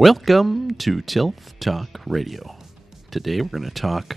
Welcome to Tilth Talk Radio. Today we're going to talk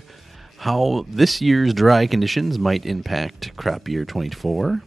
how this year's dry conditions might impact crop year 24.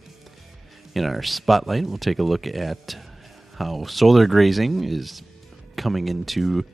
In our spotlight, we'll take a look at how solar grazing is coming into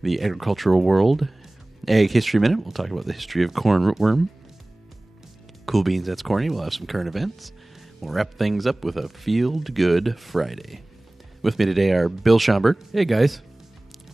the agricultural world. Ag History Minute, we'll talk about the history of corn rootworm. Cool Beans, that's corny. We'll have some current events. We'll wrap things up with a Field Good Friday. With me today are Bill Schomburg, Hey guys.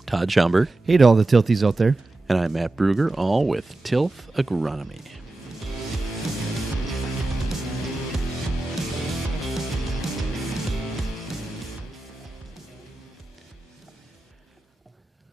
Todd Schomburg, Hey to all the tilties out there. and I'm Matt Bruger, all with Tilth Agronomy.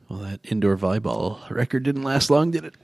Well, that indoor volleyball record didn't last long, did it?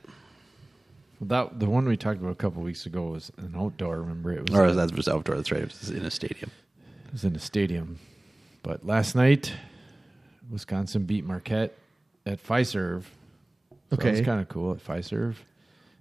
Well, that the one we talked about a couple weeks ago was an outdoor. Remember, it was, Or that's just outdoor. That's right. It was in a stadium. it was in a stadium. But last night, Wisconsin beat Marquette at Fiserv. So Okay. it's kind of cool at Fiserv,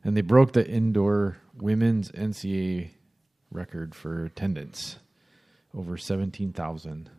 and they broke the indoor women's NCAA record for attendance, over seventeen thousand.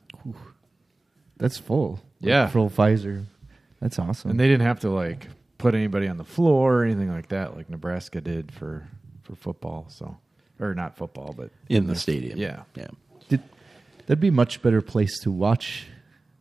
That's full. Yeah. Full Fiserv. That's awesome. And they didn't have to like put anybody on the floor or anything like that, like Nebraska did for for football. So, or not football, but In the stadium. Yeah. Yeah. Did, that'd be a much better place to watch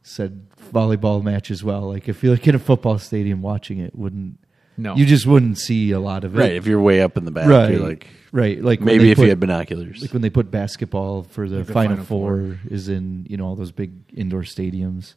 said volleyball match as well. Like if you're like in a football stadium watching it, wouldn't No, you just wouldn't see a lot of it. Right. If you're way up in the back, Right. you're like, right. Like maybe if put, you had binoculars. like when they put basketball for the, Like the final, Final four, Four. is in, you know, all those big indoor stadiums.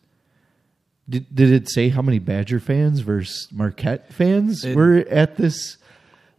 Did did it say how many Badger fans versus Marquette fans It- were at this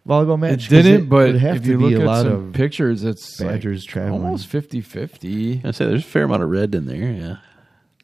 volleyball match? It 'Cause didn't, but would have if to you be look a at lot some of pictures, it's like Badgers traveling. almost 50-50. I say there's a fair amount of red in there. Yeah.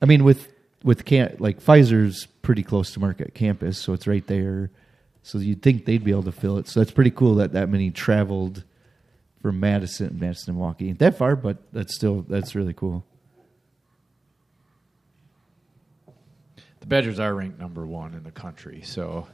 I mean, with with can like Fiserv's pretty close to Marquette campus, so it's right there. So you'd think they'd be able to fill it. So that's pretty cool that that many traveled from Madison, Madison and Milwaukee. Ain't that far, but that's still that's really cool. The Badgers are ranked number one in the country, so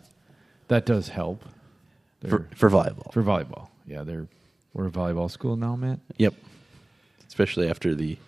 that does help. They're- For, for volleyball. for volleyball, yeah, they're we're a volleyball school now, Matt. Yep. Especially after the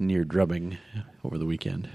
near drubbing over the weekend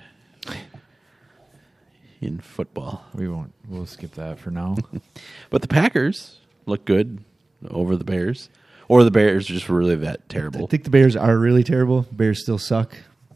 in football. We won't. We'll skip that for now. But the Packers look good over the Bears. Or the Bears just were really that terrible. I think the Bears are really terrible. Bears still suck,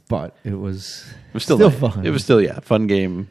but it was It was still, still fun. It was still yeah, fun game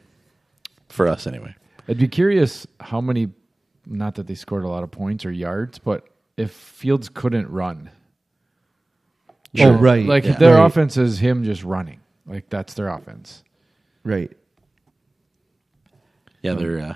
for us anyway. I'd be curious how many. Not that they scored a lot of points or yards, but if Fields couldn't run, Oh, right. Like Yeah. their Right. offense is him just running. Like that's their offense. right. Yeah, their uh,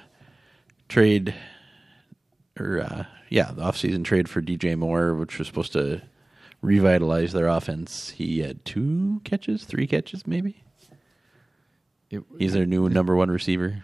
trade or uh, yeah, the offseason trade for DJ Moore, which was supposed to revitalize their offense. He had two catches, three catches maybe. It, He's their new number one receiver.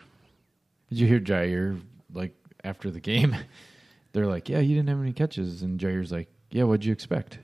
Did you hear Jaire like after the game? They're like, "Yeah, you didn't have any catches," and Jaire's like, "Yeah, what'd you expect?"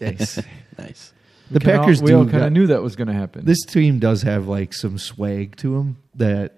Nice. Nice. the Kinda- Packers we do all kind of knew that was going to happen. this team does have like some swag to them that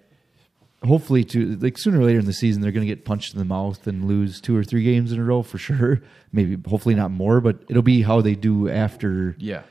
hopefully to like sooner or later in the season they're going to get punched in the mouth and lose two or three games in a row for sure maybe hopefully not more but it'll be how they do after yeah,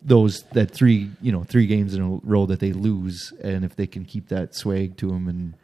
those that three you know three games in a row that they lose and if they can keep that swag to them and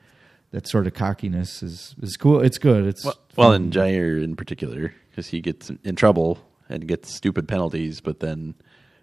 that sort of cockiness is is cool it's good it's Well, well and Jaire in particular, because he gets in trouble and gets stupid penalties, but then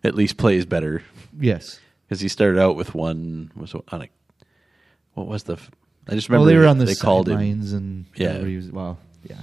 at least plays better. yes Because he started out with one was on a what was the? I just well remember they were on the they called him. sidelines and Yeah. everybody was well yeah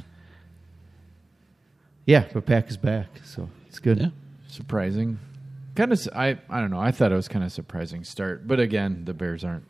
yeah but Pack is back so it's good Yeah, surprising. Kind of, I I don't know. I thought it was kind of surprising start, but again, the Bears aren't.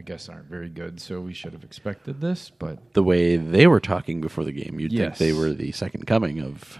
I guess aren't very good, so we should have expected this. But the way they were talking before the game, you'd Yes. think they were the second coming of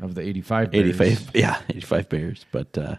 of the eighty-five, Bears, eighty-five. Yeah, eighty-five Bears, but uh,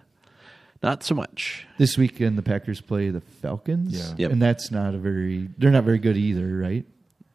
not so much. This weekend, the Packers play the Falcons. Yeah. Yep. And that's not a very, they're not very good either, right?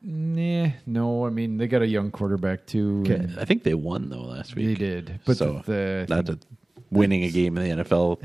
Nah, no. I mean, they got a young quarterback too. Okay. and I think they won though last week. They did, but So, the, the not that winning a game in the NFL,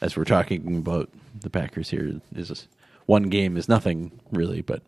as we're talking about the Packers here, is one game is nothing really, but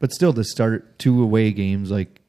But still, to start two away games, like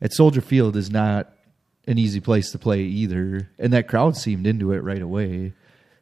at Soldier Field, is not an easy place to play either. And that crowd seemed into it right away.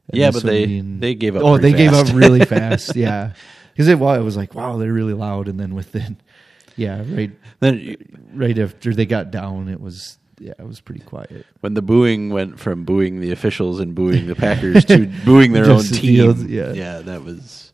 And Yeah, but they- being- they gave up Oh, they gave up really fast. Yeah, because it, wa- it was like wow, they're really loud, and then within, yeah, right, Then right after they got down, it was yeah, it was pretty quiet. when the booing went from booing the officials and booing the Packers to booing their own Just the team, field, yeah. yeah, that was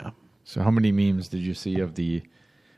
yeah. So how many memes did you see of the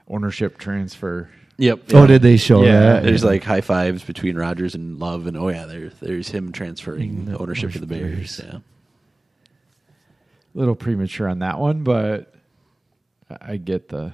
ownership transfer? Yep. Oh, did they show Yeah, that? There's like high fives between Rodgers and Love, and oh yeah, there there's him transferring Mm, ownership to the Bears. Bears. Yeah. A little premature on that one, but I I get the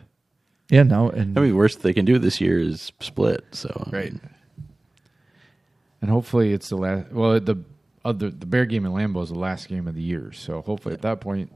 yeah, no, and I mean, worst they can do this year is split. So I right. mean, And hopefully it's the last. Well, the other the Bear game in Lambeau is the last game of the year, so hopefully at that point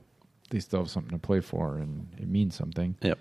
they still have something to play for and it means something. Yep.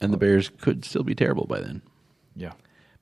And the Bears could still be terrible by then. Yeah.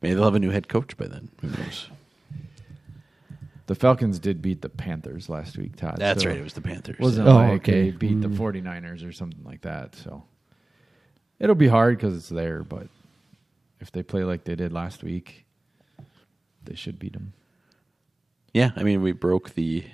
Maybe they'll have a new head coach by then. Who knows? The Falcons did beat the Panthers last week, Todd. That's so right. It was the Panthers. Wasn't Oh, like okay. they beat the hmm. Ooh. 49ers or something like that. So it'll be hard because it's there, but if they play like they did last week, they should beat them. Yeah, I mean, we broke the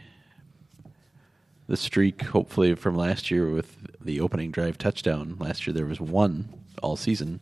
the streak. Hopefully, from last year with the opening drive touchdown. Last year there was one all season,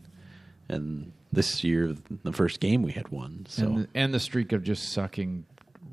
and this year the first game we had one. So And, the, and the streak of just sucking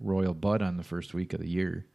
royal butt on the first week of the year.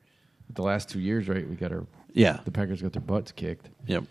The last two years, right? We got our yeah, the Packers got their butts kicked. yep.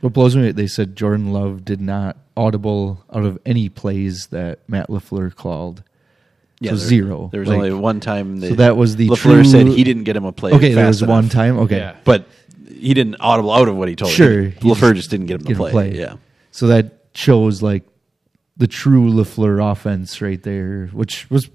What blows me, they said Jordan Love did not audible out of any plays that Matt Lafleur called. Yeah, So there- zero. There was Like, only one time. That so that was the Lafleur true- said he didn't get him a play. Okay, there fast was one time. Okay, Yeah. but he didn't audible out of what he told. Sure, him. he Lafleur just just didn't get him get to play. play. Yeah, so that shows like the true Lafleur offense right there, which was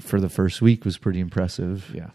for the first week was pretty impressive. Yeah.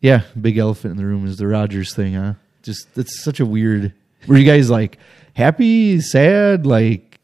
Yeah, big elephant in the room is the Rodgers thing, huh? Just it's such a weird. Were you guys like happy, sad? Like,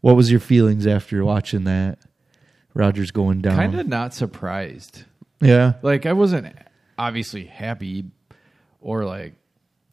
what was your feelings after watching that? Rodgers going down. Kind of not surprised. Yeah. Like I wasn't obviously happy, or like,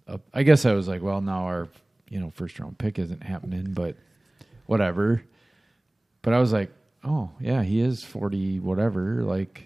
uh, I guess I was like, well, now our you know first round pick isn't happening, but whatever. But I was like, oh yeah, he is forty, whatever. Like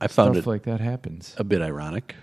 I found stuff it like that happens. a bit ironic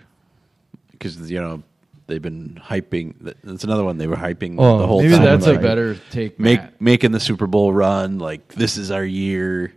because you know they've been hyping. That's another one they were hyping Oh, the whole Maybe time. Maybe that's a better take. make Matt. making the Super Bowl run. Like this is our year,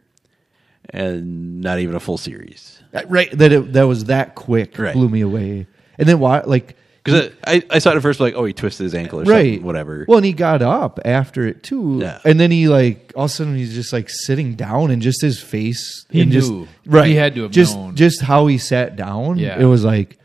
and not even a full series. Right. That it, that was that quick Right. blew me away. And then why? Like Because I, I saw it at first like, oh, he twisted his ankle or right, something, whatever. Well, and he got up after it too. Yeah. And then he like all of a sudden he's just like sitting down and just his face. He and just, knew. Right. He had to have just known. just how he sat down. Yeah. It was like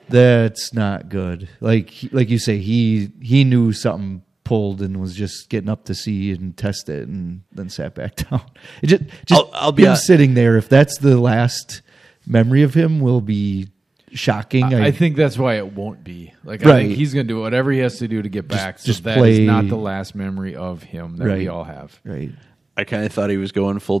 that's not good. Like like you say, he he knew something pulled and was just getting up to see and test it and then sat back down. It just just I'll- I'll be him hon- sitting there. If that's the last memory of him, will be shocking. I, I think that's why it won't be. Like I Right. think he's going to do whatever he has to do to get back. so just that is play- not the last memory of him that we all have. right. I kind of thought he was going full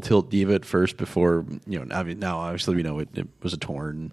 tilt diva at first before you know. I mean, now obviously we know it, it was a torn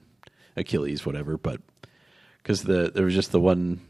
Achilles, whatever. But because the there was just the one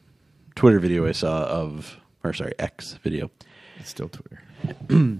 Twitter video I saw of, or sorry, X video It's still Twitter. of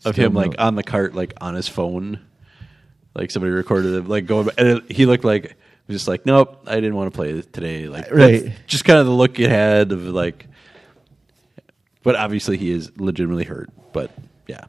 Still him like no- on the cart, like on his phone, like somebody recorded it, like going, and it, he looked like just like, nope, I didn't want to play today. Like, Right. that's Just kind of the look it had of like, but obviously he is legitimately hurt. But yeah,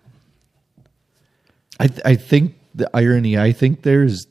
I th- I think the irony I think there's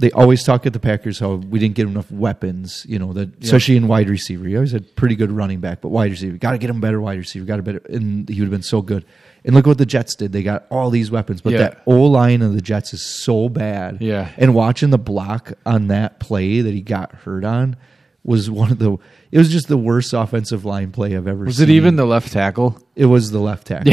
they always talk at the Packers how we didn't get enough weapons, you know, that especially in wide receiver. He always had pretty good running back, but wide receiver, got to get him a better wide receiver, got a better, and he would have been so good. And look what the Jets did; they got all these weapons, but Yeah. that O line of the Jets is so bad. Yeah. and watching the block on that play that he got hurt on was one of the. It was just the worst offensive line play I've ever Was seen. it even the left tackle? It was the left tackle.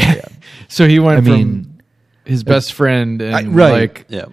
Yeah. yeah. So he went I from mean, his uh, best friend and I- right. like yeah.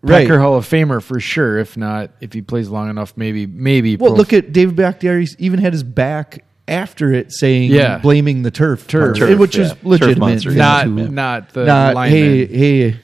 Right. Packer Hall of Famer for sure. If not, if he plays long enough, maybe maybe. Well, pro- look at David Bakhtiari. even had his back after it, saying Yeah. blaming the turf, Turf. Turf, which yeah. is Turf legitimate. monster, not to- not the not lineman. hey hey,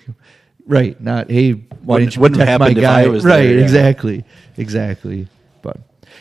right? Not hey. Why Wouldn't- didn't you wouldn't have protect my happened if guy? I was right? there, yeah. Exactly. Exactly. But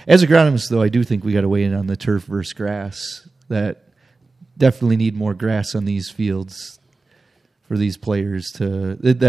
as agronomists, though, I do think we got to weigh in on the turf versus grass. That definitely need more grass on these fields for these players to that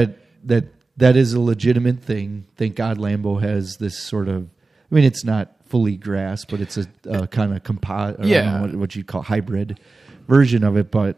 that, that is a legitimate thing. Thank God Lambeau has this sort of. I mean, it's not fully grass, but it's a, a kind of compo. Yeah. what, what you'd call hybrid version of it. But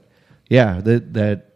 yeah, that that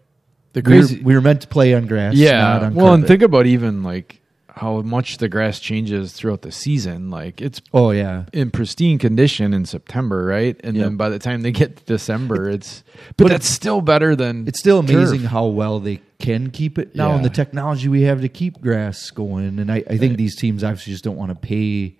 The we were, crazy, we were meant to play on grass. yeah. not on Well, and think about even like how much the grass changes throughout the season. Like it's oh yeah, in pristine condition in September, right? And Yep. then by the time they get to December, it's but, But that's still better than it's still amazing turf. how well they can keep it now, and the technology we have to keep grass going. And I, I think Right. these teams obviously just don't want to pay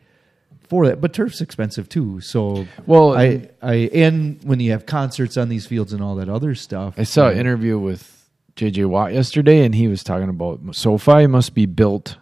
for that. But turf's expensive too, so Well, I, I and when you have concerts on these fields and all that other stuff, I saw an interview with JJ Watt yesterday, and he was talking about SoFi must be built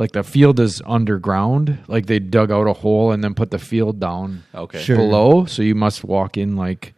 like the field is underground, like they dug out a hole and then put the field down Okay. Sure. below, so you must walk in like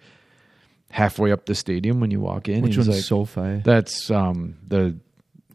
halfway up the stadium when you walk in. Which He's one's like, SoFi? That's um the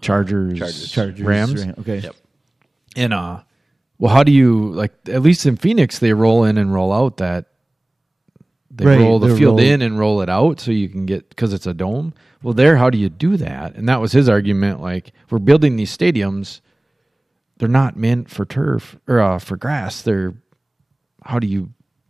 Chargers, Chargers. Chargers, Rams, Ram- Okay. Yep. and uh, well, how do you like? At least in Phoenix, they roll in and roll out that. They Right, roll the they field roll- in and roll it out, so you can get because it's a dome. Well, there, how do you do that? And that was his argument. Like we're building these stadiums, they're not meant for turf or uh, for grass. They're how do you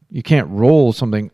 you can't roll something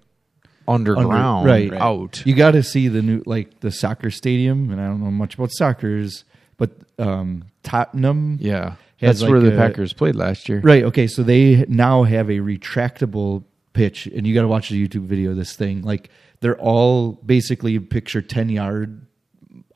underground right. Right. out. You got to see the new like the soccer stadium, and I don't know much about soccer's, but um, Tottenham, yeah, Has that's where the a- Packers played last year. Right. Okay. So they now have a retractable pitch, and you got to watch the YouTube video of this thing. Like they're all basically picture ten yard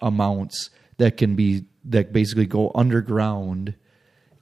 amounts that can be that basically go underground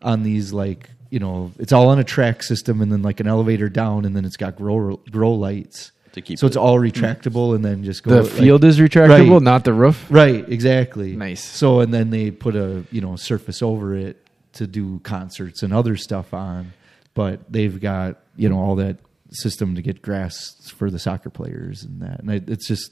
on these like you know it's all on a track system and then like an elevator down and then it's got grow grow lights To keep so it's all mm-hmm. retractable and then just go The like- field is retractable, Right. not the roof. Right, exactly. Nice. So and then they put a you know surface over it to do concerts and other stuff on, but they've got you know all that system to get grass for the soccer players and that, and it, it's just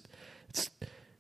it's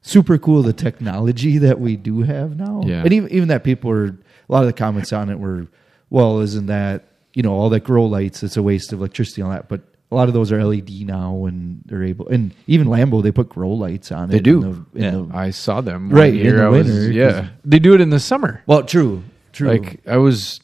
super cool the technology that we do have now. Yeah. and even even that people are a lot of the comments on it were, well, isn't that you know all that grow lights? It's a waste of electricity on that, but. A lot of those are LED now, and they're able. And even Lambeau, they put grow lights on it. They do. in the- in Yeah. the- I saw them Right, one in the I was- yeah, they do it in the summer. Well, true, true. Like I was,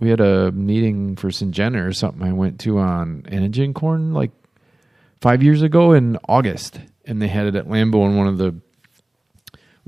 we had a meeting for Syngenta or something. I went to on Enogen Corn like five years ago in August, and they had it at Lambeau in one of the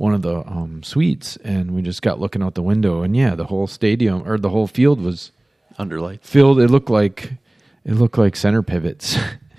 one of the um, suites, and we just got looking out the window, and yeah, the whole stadium or the whole field was under lights. filled. It looked like it looked like center pivots.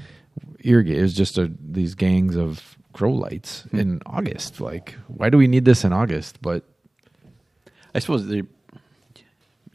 Irrigate. It was just a, these gangs of grow lights in August. Like, why do we need this in August? But I suppose they,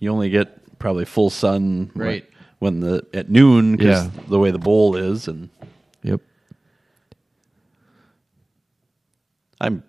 you only get probably full sun when- Right. when the at noon because Yeah. the way the bowl is, and yep, I'm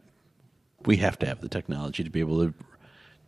we have to have the technology to be able to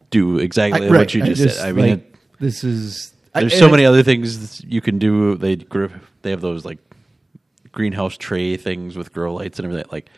do I- exactly right, what you just, said. I mean, like, it, this is there's and so it- many other things you can do. They gr- they have those like greenhouse tray things with grow lights and everything. Like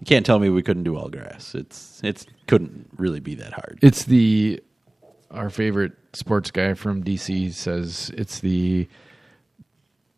you can't tell me we couldn't do all grass. It's it's couldn't really be that hard. it's the our favorite sports guy from DC says it's the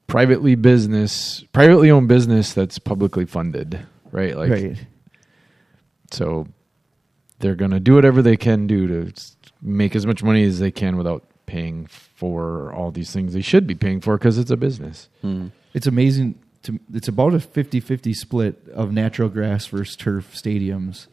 privately business, privately owned business that's publicly funded, right? Like, right. so they're gonna do whatever they can do to make as much money as they can without paying for all these things they should be paying for because it's a business. Hmm. It's amazing. To, it's about a 50-50 split of natural grass versus turf stadiums,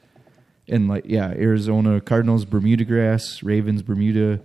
and like yeah, Arizona Cardinals Bermuda grass, Ravens Bermuda,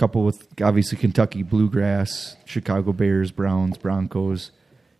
couple with obviously Kentucky bluegrass, Chicago Bears, Browns, Broncos,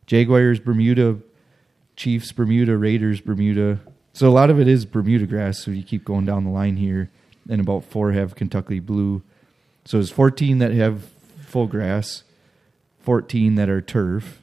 Jaguars Bermuda, Chiefs Bermuda, Raiders Bermuda. So a lot of it is Bermuda grass. So you keep going down the line here, and about four have Kentucky blue. So there's 14 that have full grass, 14 that are turf,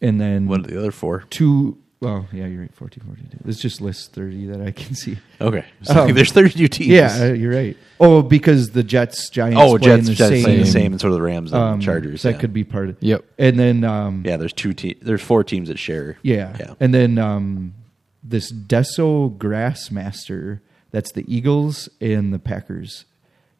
and then What are the other four? two. Well, yeah, you're right. 14, 42. It's just list 30 that I can see. Okay, so Um, there's 32 teams. Yeah, uh, you're right. Oh, because the Jets, Giants, Oh, play in Jets, the Jets same, playing the same, and sort of the Rams and um, Chargers. That yeah. could be part of. Yep. And then, um, Yeah, there's two teams. There's four teams that share. Yeah. yeah. And then um, this Desso GrassMaster, that's the Eagles and the Packers,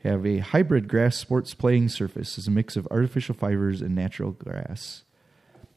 have a hybrid grass sports playing surface. It's a mix of artificial fibers and natural grass.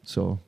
So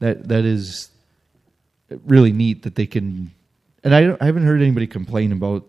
that that is really neat that they can. And I, don't, I haven't heard anybody complain about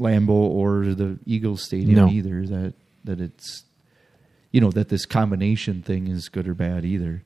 Lambeau or the Eagles Stadium No. either. That that it's you know that this combination thing is good or bad either.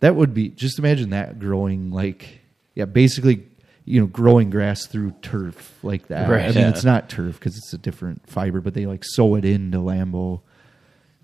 That would be just imagine that growing like yeah, basically you know growing grass through turf like that. Right. I mean, Yeah. it's not turf because it's a different fiber, but they like sew it into Lambeau.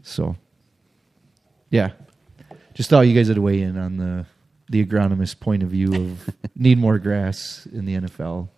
So yeah, just thought you guys had to weigh in on the the agronomist point of view of need more grass in the NFL.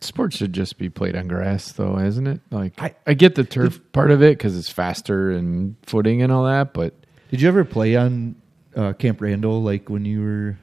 Sports should just be played on grass, though, isn't it? Like I- I, get the turf part of it because it's faster and footing and all that, but Did you ever play on uh, Camp Randall like when you were?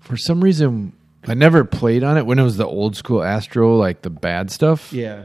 for some reason I never played on it when it was the old school Astro, like the bad stuff. Yeah,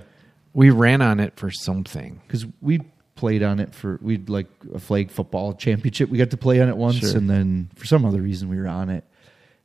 We ran on it for something. because we played on it for we'd like a flag football championship. We got to play on it once, Sure. and then for some other reason we were on it,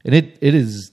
and it it is.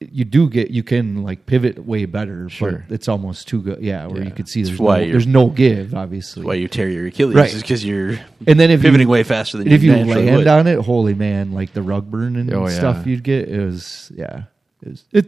You do get you can like pivot way better, Sure. but it's almost too good. Yeah, where you Yeah. could see there's no, there's no give, obviously. Why you tear your Achilles Right. is because you're and then if pivoting you, way faster than if you naturally land would. on it, holy man, like the rug burn oh, and Oh, yeah. stuff you'd get, it was yeah, it was, it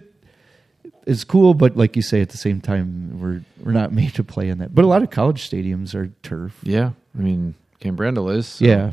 it's cool, but like you say, at the same time, we're we're not made to play in that. But a lot of college stadiums are turf. Yeah. I mean, Camp Randall is. so- Yeah,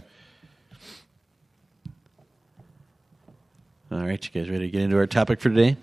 All right, you guys ready to get into our topic for today?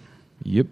Yep.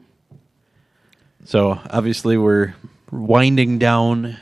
So obviously we're winding down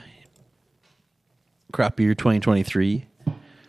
crop year 2023.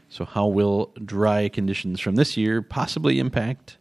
So how will dry conditions from this year possibly impact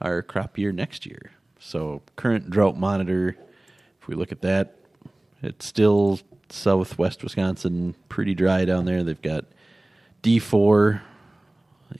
our crop year next year? So current drought monitor, if we look at that, it's still southwest Wisconsin, pretty dry down there. They've got D4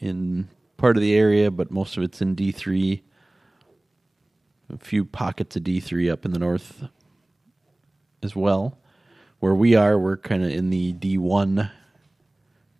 in part of the area, but most of it's in D3 a few pockets of D3 up in the north as well. Where we are, we're kind of in the D1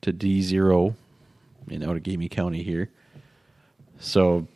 to D0 in Outagamie County here. So,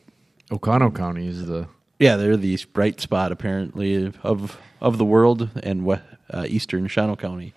Oconto County is the. yeah, they're the bright spot apparently of of the world and uh, eastern Shawano County,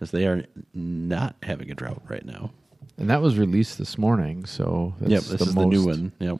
as they are not having a drought right now. And that was released this morning, so that's yep, this the is most, the new one. Yep.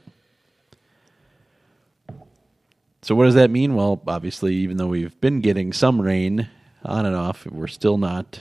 So what does that mean? Well, obviously, even though we've been getting some rain on and off, we're still not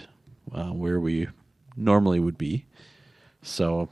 uh, where we normally would be. So,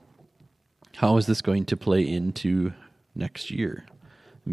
how is this going to play into next year?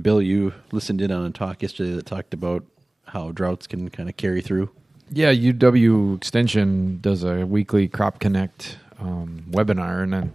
Bill, you listened in on a talk yesterday that talked about how droughts can kind of carry through. Yeah, UW Extension does a weekly Crop Connect um, webinar, and then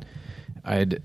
I'd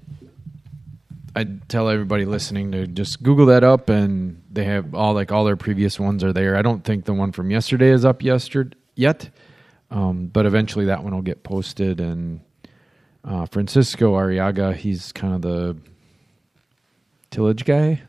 I'd tell everybody listening to just Google that up, and they have all like all their previous ones are there. I don't think the one from yesterday is up yesterday yet, um, but eventually that one will get posted. And uh, Francisco Arriaga, he's kind of the tillage guy,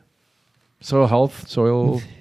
soil health, soil.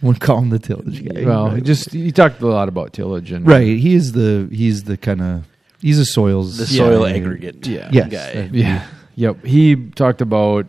wouldn't call him the tillage guy. well, right. he just he talked a lot about tillage and right. He is the he's the kind of he's a soils The soil yeah. aggregate Yeah. Yes, guy. Yeah. Yep. He talked about,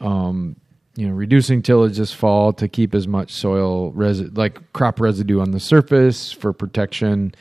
um, you know, reducing tillage this fall to keep as much soil resi- like crop residue on the surface for protection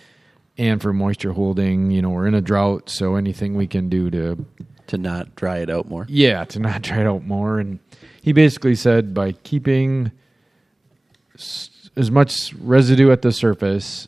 and for moisture holding. You know, we're in a drought, so anything we can do to, to not dry it out more. yeah, to not dry it out more. And he basically said by keeping s- as much residue at the surface,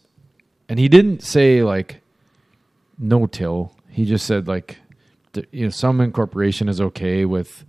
and he didn't say like no till. He just said like, you know, some incorporation is okay with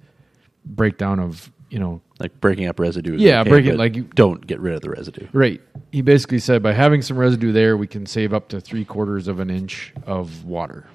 breakdown of you know Like breaking up residue. Yeah, okay, break it like you- don't get rid of the residue. Right. He basically said by having some residue there, we can save up to three quarters of an inch of water.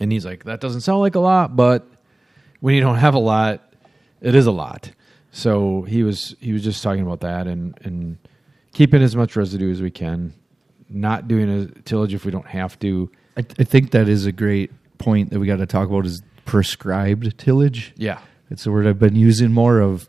And he's like, that doesn't sound like a lot, but when you don't have a lot, it is a lot. So he was he was just talking about that and and keeping as much residue as we can, not doing a tillage if we don't have to. I, I think that is a great point that we got to talk about is prescribed tillage. Yeah. It's a word I've been using more of.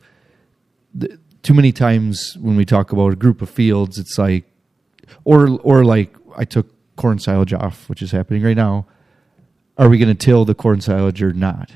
The, too many times when we talk about a group of fields, it's like, or or like I took corn silage off, which is happening right now. Are we going to till the corn silage or not?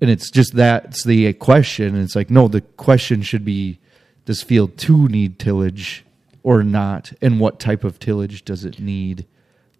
And it's just that's the question. And it's like, no, the question should be: Does field two need tillage or not? And what type of tillage does it need?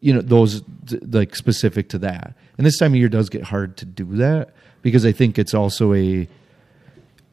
You know, those like specific to that. And this time of year does get hard to do that because I think it's also a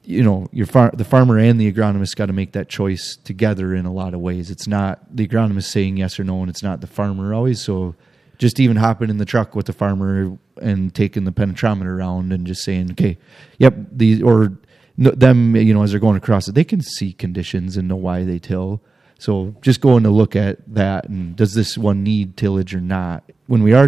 you know your far, the farmer and the agronomist got to make that choice together in a lot of ways. It's not the agronomist saying yes or no, and it's not the farmer always. So just even hopping in the truck with the farmer and taking the penetrometer around and just saying, okay, yep, these or them, you know, as they're going across it, they can see conditions and know why they till. So just going to look at that and does this one need tillage or not? When we are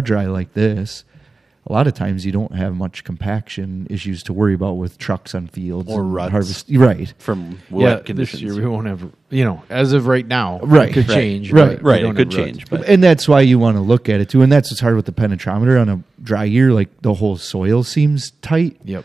dry like this, a lot of times you don't have much compaction issues to worry about with trucks on fields Or ruts. harvest. Right. from yeah, wet conditions. this year we won't have. You know, as of right now, Right, it could right, change. right, but right, it could change, but and that's why you want to look at it too. And that's what's hard with the penetrometer on a dry year. Like the whole soil seems tight, Yep.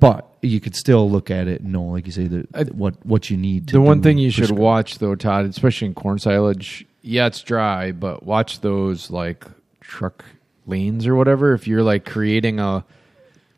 but you could still look at it and know, like you say, that I- what what you need. to The one thing you should prescri- watch though, Todd, especially in corn silage, yeah, it's dry, but watch those like truck lanes or whatever. If you're like creating a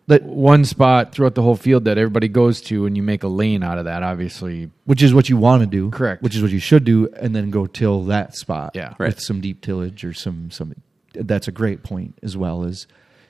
That- one spot throughout the whole field that everybody goes to, and you make a lane out of that, obviously, which is what you want to do, Correct. Which is what you should do, and then go till that spot, Yeah. with Right. some deep tillage or some some. That's a great point as well as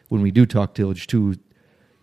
when we do talk tillage too.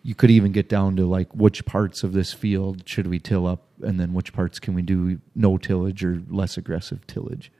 You could even get down to like which parts of this field should we till up, and then which parts can we do no tillage or less aggressive tillage.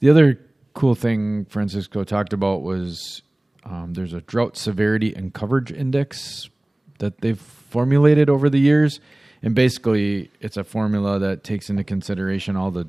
The other cool thing Francisco talked about was um, there's a drought severity and coverage index that they've formulated over the years, and basically it's a formula that takes into consideration all the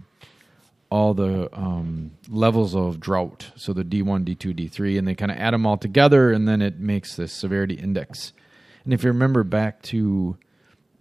all the um, levels of drought, so the D1, D2, D3, and they kind of add them all together, and then it makes this severity index. And if you remember back to,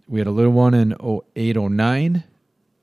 we had a little one in 08, 09,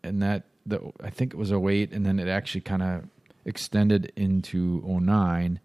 and that the I think it was 08, and then it actually kind of extended into 09,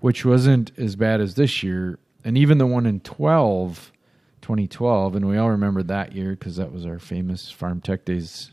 which wasn't as bad as this year. And even the one in 12, 2012, and we all remember that year because that was our famous Farm Tech Days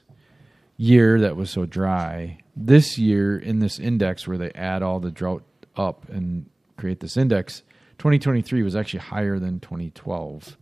year that was so dry. This year, in this index where they add all the drought up and create this index, 2023 was actually higher than 2012.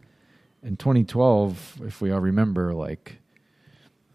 In 2012, if we all remember, like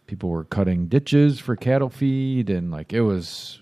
people were cutting ditches for cattle feed, and like it was,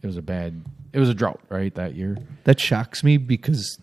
it was a bad, it was a drought, right? That year. that shocks me because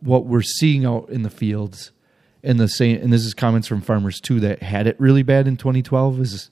what we're seeing out in the fields and the same and this is comments from farmers too that had it really bad in 2012 is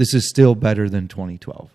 this is still better than 2012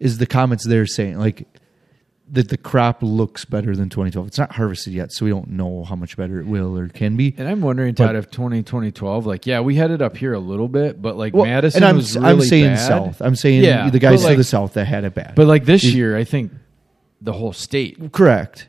is the comments they're saying like that the crop looks better than 2012 it's not harvested yet so we don't know how much better it will or can be And I'm wondering, But- Todd, if 20, 2012, like, yeah, we had it up here a little bit, but like Well, Madison and I'm, was I'm saying bad. south i'm saying Yeah, the guys but, to the south that had it bad But like this year, I think the whole state. Correct.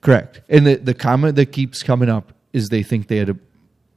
Correct. And the, the comment that keeps coming up is they think they had a,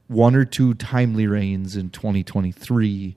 one or two timely rains in 2023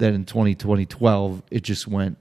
that in 2012 it just went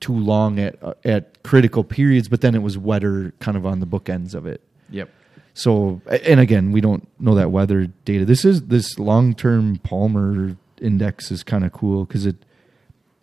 too long at uh, at critical periods but then it was wetter kind of on the bookends of it. Yep. So and again, we don't know that weather data. This is this long-term Palmer index is kind of cool cuz it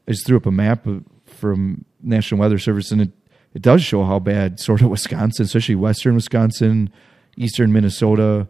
I just threw up a map from National Weather Service, and it, it does show how bad sort of Wisconsin, especially western Wisconsin, eastern Minnesota,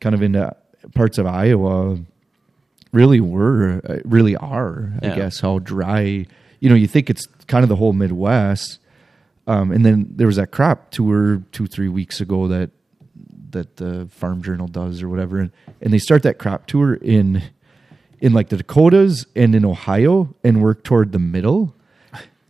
kind of into parts of Iowa, really were, uh, really are, I Yeah. guess, how dry. You know, you think it's kind of the whole Midwest. Um, and then there was that crop tour two, three weeks ago that that the Farm Journal does or whatever, and, and they start that crop tour in in like the Dakotas and in Ohio and work toward the middle.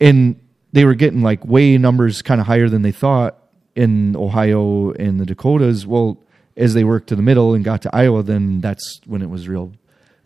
And they were getting like way numbers kind of higher than they thought in Ohio and the Dakotas. Well, as they worked to the middle and got to Iowa, then that's when it was real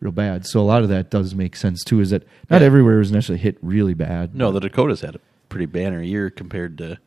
real bad. So a lot of that does make sense too, is that not Yeah. everywhere was necessarily hit really bad. No, the Dakotas had a pretty banner year compared to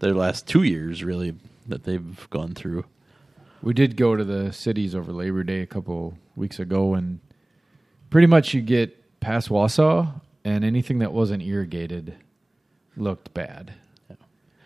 their last two years, really, that they've gone through. We did go to the cities over Labor Day a couple weeks ago, and pretty much you get past Wausau, and anything that wasn't irrigated looked bad.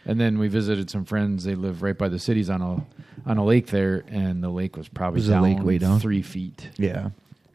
And then we visited some friends. They live right by the cities on a on a lake there, and the lake was probably Was down, lake way down? three feet. Yeah.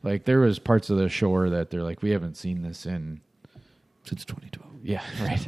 Like there was parts of the shore that they're like, we haven't seen this in Since 2012. yeah, right.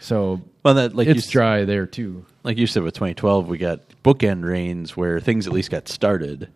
So Well, that like it's you, dry there too. like you said with 2012, we got bookend rains where things at least got started.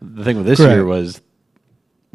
The thing with this Correct. year was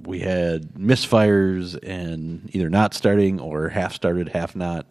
we had misfires and either not starting or half started, half not,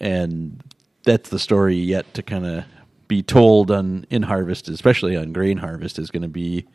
and that's the story yet to kind of be told on in harvest, especially on grain harvest, is going to be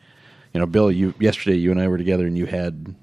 you know, Bill, you yesterday you and I were together, and you had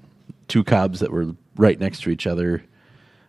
two cobs that were right next to each other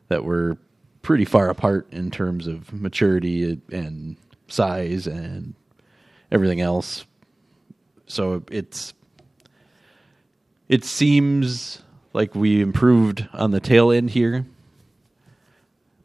that were pretty far apart in terms of maturity and size and everything else. So it's it seems like we improved on the tail end here,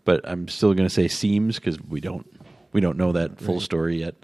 but I'm still going to say seems because we don't we don't know that full story yet.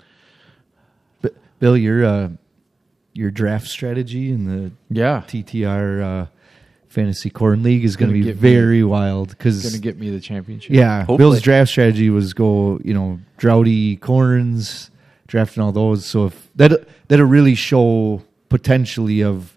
But Bill, your uh, your draft strategy in the Yeah. TTR uh, Fantasy Corn League is going to be get me- very wild because Going to get me the championship. yeah, Hopefully. Bill's draft strategy was go you know droughty corns, drafting all those. So if that that'll really show potentially of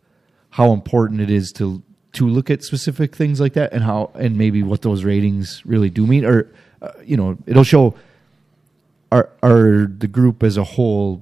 how important it is to to look at specific things like that and how and maybe what those ratings really do mean or uh, you know it'll show are are the group as a whole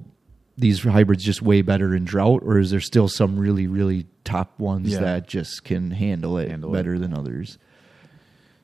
these hybrids just way better in drought or is there still some really really top ones Yeah. that just can handle it Handle it. better than others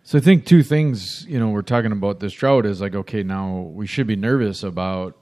So I think two things, you know, we're talking about this drought is like, okay, now we should be nervous about,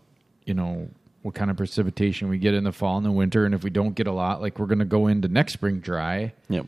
you know, what kind of precipitation we get in the fall and the winter. And if we don't get a lot, like we're going to go into next spring dry Yep.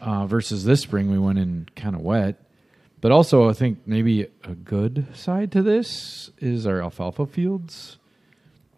uh, versus this spring we went in kind of wet. But also, I think maybe a good side to this is our alfalfa fields.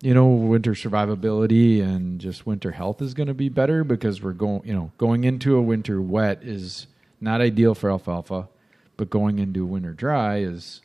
You know, winter survivability and just winter health is going to be better because we're going, you know, going into a winter wet is not ideal for alfalfa, but going into winter dry is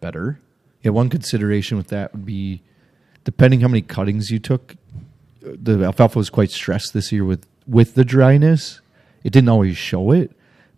better. Yeah, one consideration with that would be depending how many cuttings you took. The alfalfa was quite stressed this year with with the dryness. It didn't always show it,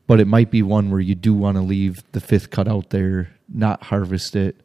but it might be one where you do want to leave the fifth cut out there, not harvest it,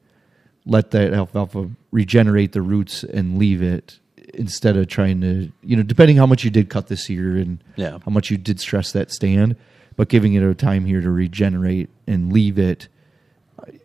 let that alfalfa regenerate the roots and leave it instead of trying to, you know, depending how much you did cut this year and Yeah. how much you did stress that stand, but giving it a time here to regenerate and leave it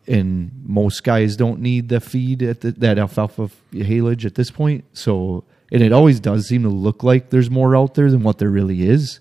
and most guys don't need the feed at the, that alfalfa haylage at this point. So, and it always does seem to look like there's more out there than what there really is.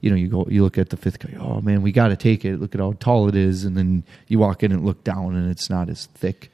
You know, you go, you look at the fifth guy. Oh man, we got to take it. Look at how tall it is, and then you walk in and look down, and it's not as thick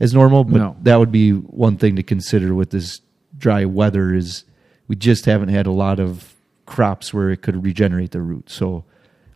as normal. But No. that would be one thing to consider with this dry weather. Is we just haven't had a lot of crops where it could regenerate the roots. So,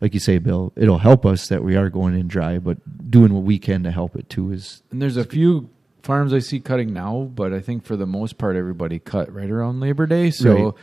like you say, Bill, it'll help us that we are going in dry, but doing what we can to help it too is And there's a few farms I see cutting now, but I think for the most part, everybody cut right around Labor Day. So Right.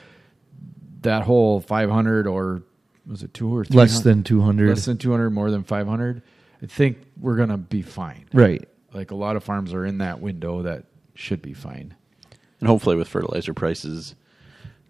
that whole 500 or was it two or three less than 200. less than 200, more than 500, I think we're going to be fine. right. Like a lot of farms are in that window that should be fine. And hopefully, with fertilizer prices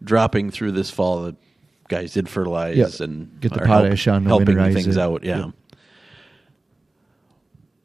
dropping through this fall, the guys did fertilize Yeah. and Get the are help- potash on to helping things it. out. Yeah. Yep.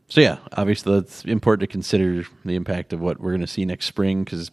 So yeah, obviously that's important to consider the impact of what we're going to see next spring because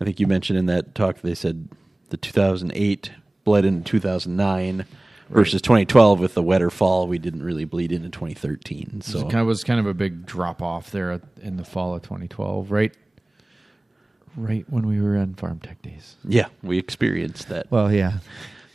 I think you mentioned in that talk they said the 2008 bled into 2009 versus 2012 with the wetter fall we didn't really bleed into 2013. So it kind of was kind of a big drop off there in the fall of 2012, right? Right when we were on Farm Tech Days. yeah, we experienced that Well, yeah.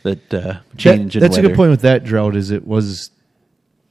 that uh, That- change in that's a good point with that drought. Is it was,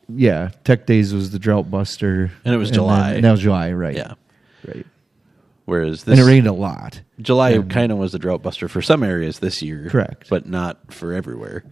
yeah. Tech Days was the drought buster, And it was then- July. and that was July, right? Yeah. right. Whereas this and it rained a lot. July kind of was the drought buster for some areas this year. Correct. But not for everywhere.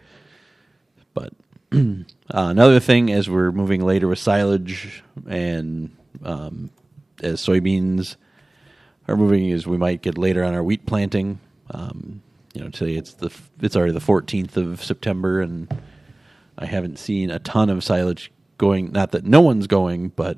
Uh, another thing, as we're moving later with silage and um, as soybeans are moving, is we might get later on our wheat planting. Um, you know, today it's the it's already the 14th of September, and I haven't seen a ton of silage going. Not that no one's going, but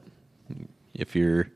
if you're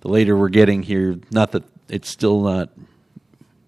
the later we're getting here, not that it's still not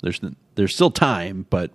there's there's still time, but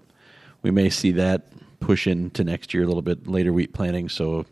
we may see that push into next year a little bit later wheat planting. So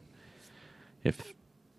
if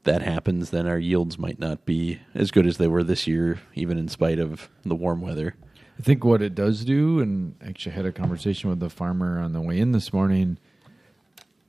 that happens, then our yields might not be as good as they were this year, even in spite of the warm weather. I think what it does do, and actually had a conversation with the farmer on the way in this morning,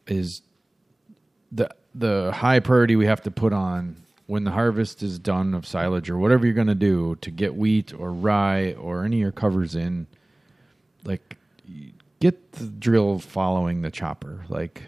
is the the high priority we have to put on when the harvest is done of silage or whatever you're going to do to get wheat or rye or any of your covers in, like get the drill following the chopper. Like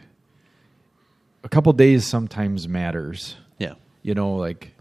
a couple days sometimes matters Yeah. you know like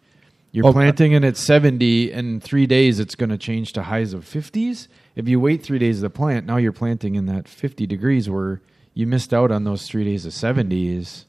You're Oh, uh, planting and it's 70, and three days it's going to change to highs of 50s. If you wait three days to plant, now you're planting in that 50 degrees where you missed out on those three days of 70s.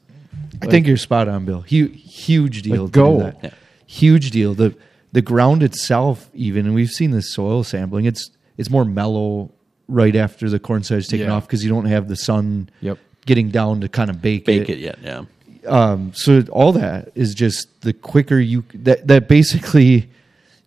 I think you're spot on, Bill. Huge, huge deal. Like, to go. that. Yeah. Huge deal. The the ground itself, even, and we've seen this soil sampling. It's it's more mellow right after the corn side's taken Yeah. off because you don't have the sun Yep. getting down to kind of bake, Bake it yet, yeah. um, so all that is just the quicker you that that basically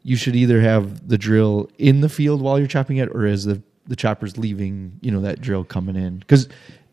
you should either have the drill in the field while you're chopping it or as the the chopper's leaving you know that drill coming in because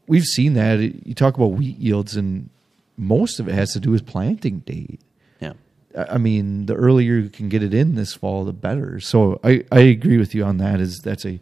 we've seen that you talk about wheat yields and most of it has to do with planting date Yeah. I I mean, the earlier you can get it in this fall, the better. So I, I agree with you on that. Is that's a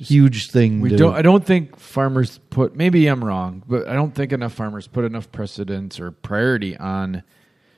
huge thing. We to, don't. I don't think farmers put. Maybe I'm wrong, but I don't think enough farmers put enough precedence or priority on.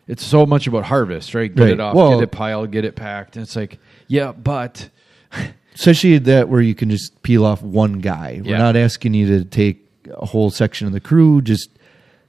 It's so much about harvest, right? Get Right. it off, Well- get it piled, get it packed, and it's like, yeah, but especially that where you can just peel off one guy. We're Yeah. not asking you to take a whole section of the crew. Just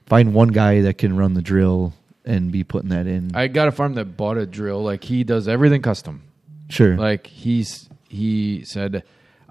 find one guy that can run the drill and be putting that in. I got a farm that bought a drill. Like he does everything custom. sure. Like he's he said,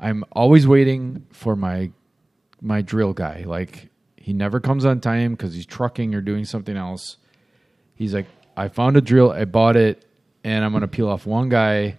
I'm always waiting for my my drill guy. Like he never comes on time because he's trucking or doing something else. He's like, I found a drill, I bought it, and I'm gonna peel off one guy.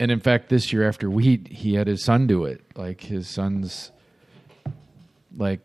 And in fact, this year after wheat, he had his son do it. Like his son's like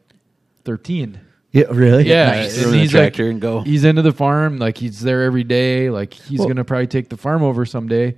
thirteen. yeah, really. Yeah, Nice. and Throw in the he's like- and go. He's into the farm, like he's there every day. Like he's Well- gonna probably take the farm over someday.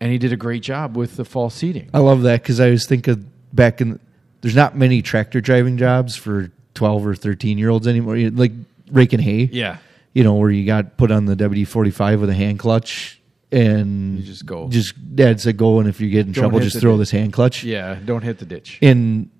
And he did a great job with the fall seeding. I love that because I was thinking back in. There's not many tractor driving jobs for 12 or 13 year olds anymore. Like raking hay. Yeah, you know, where you got put on the WD forty five with a hand clutch and You just go. Just dad said go, and if you get in Don't trouble, just throw ditch. this hand clutch. yeah. Don't hit the ditch. And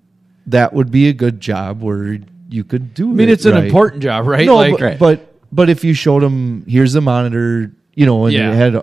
that would be a good job where you could do. I mean, it it's an right. important job, right? No, like, but, but but if you showed them here's the monitor, you know, and Yeah. it had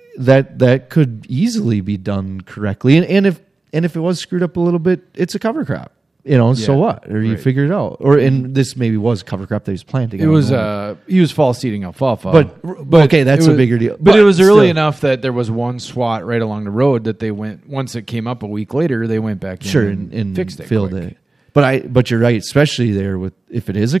that that could easily be done correctly. And, and if and if it was screwed up a little bit, it's a cover crop. You know, so what? Or you Right. figure it out. Or and this maybe was cover crop that he was planting. It was uh he was fall seeding alfalfa, But- but okay, that's it a bigger deal. But, it was early still. enough that there was one swat right along the road that they went once it came up a week later. They went back in sure and, and, and fixed it, filled quick. it. But I but you're right, especially there with if it is a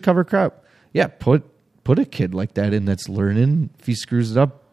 cover crop, yeah, put put a kid like that in that's learning. If he screws it up,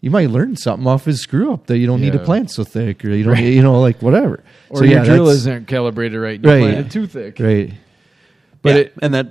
you might learn something off his screw up that you don't need to plant so thick, or you don't you know like whatever. Or so your yeah, drill isn't calibrated right. You Right, planted yeah. too thick. right. But Yeah, it and that.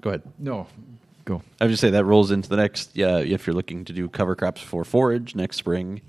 Go ahead. no go. I would just say that rolls into the next. Yeah, if you're looking to do cover crops for forage next spring,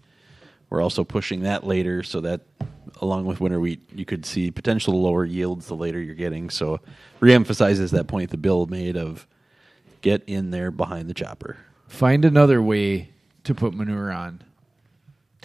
we're also pushing that later, so that along with winter wheat, you could see potential lower yields the later you're getting. So, reemphasizes that point the bill made of get in there behind the chopper. find another way to put manure on.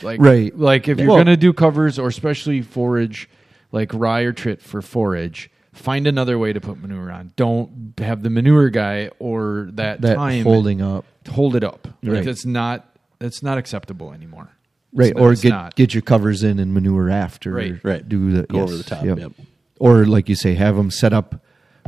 Like Right. like if you're Well- gonna do covers or especially forage, like rye or trit for forage, find another way to put manure on. Don't have the manure guy or that, That time holding up, hold it up. Like Right. that's not that's not acceptable anymore. right? It's or it's get not. get your covers in and manure after, Right. Right. Do the Go over the top, yep. yep. Or like you say, have them set up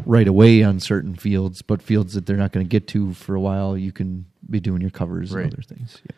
right away on certain fields, but fields that they're not going to get to for a while, you can be doing your covers Right. and other things. Yeah.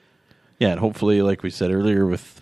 Yeah, and hopefully, like we said earlier, with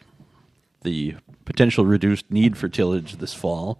the potential reduced need for tillage this fall,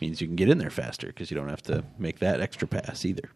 means you can get in there faster because you don't have to make that extra pass either.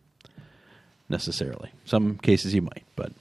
Necessarily, some cases you might, but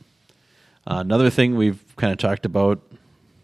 uh, another thing we've kind of talked about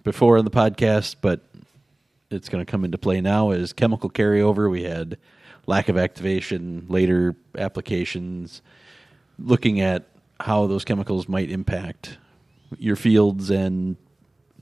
before in the podcast, but it's going to come into play now is chemical carryover. We had lack of activation, later applications, looking at how those chemicals might impact your fields and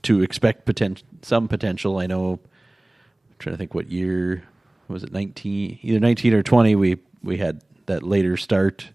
to expect potent- some potential. I know. I'm trying to think what year was it? Nineteen, either nineteen or twenty. We we had that later start.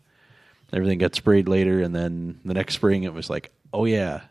Everything got sprayed later, and then the next spring it was like, oh yeah,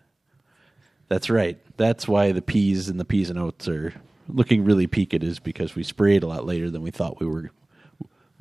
that's right. That's why the peas and the peas and oats are looking really peaked is because we sprayed a lot later than we thought we were,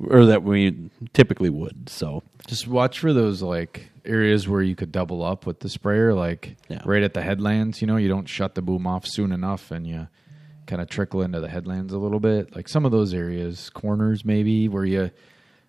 or that we typically would. So Just watch for those like areas where you could double up with the sprayer, like Yeah. right at the headlands. You know, you don't shut the boom off soon enough, and you kind of trickle into the headlands a little bit. Like some of those areas, corners maybe where you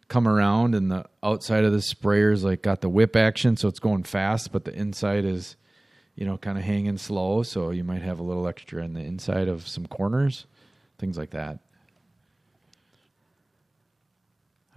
come around and the outside of the sprayer's like got the whip action, so it's going fast, but the inside is, you know, kind of hanging slow. So you might have a little extra in the inside of some corners, things like that.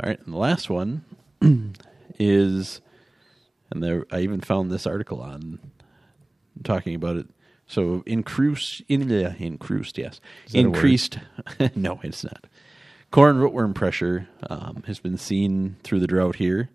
All right, and the last one is, and there I even found this article on talking about it. So increased, in, uh, increased, yes, that a word? increased. no, it's not. Corn rootworm pressure um, has been seen through the drought here,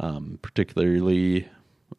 um, particularly.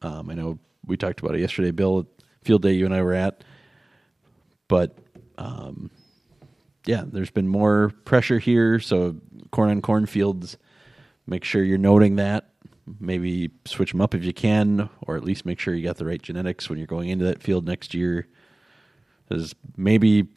Um, I know we talked about it yesterday, Bill. Field day you and I were at, but um, yeah, there's been more pressure here. So corn on corn fields, make sure you're noting that. Maybe switch them up if you can, or at least make sure you got the right genetics when you're going into that field next year. Because maybe,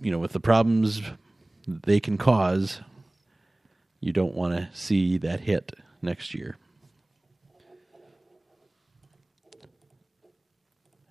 you know, with the problems they can cause, you don't want to see that hit next year.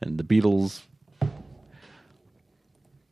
And the beetles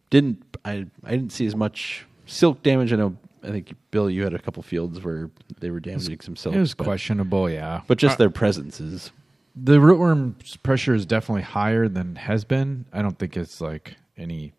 didn't I I didn't see as much silk damage. I know I think Bill, you had a couple fields where they were damaging some silk. It was but, questionable, yeah. but just Uh, their presence is the rootworm pressure is definitely higher than has been. I don't think it's like any,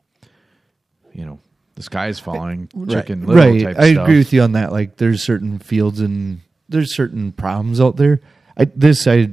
you know, the sky's falling, chicken little right. type I stuff. agree with you on that. Like, there's certain fields and there's certain problems out there. I this I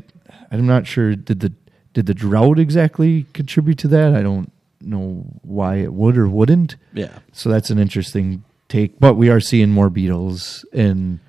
I'm not sure did the did the drought exactly contribute to that? I don't know why it would or wouldn't. yeah. So that's an interesting take. But we are seeing more beetles, and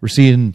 we're seeing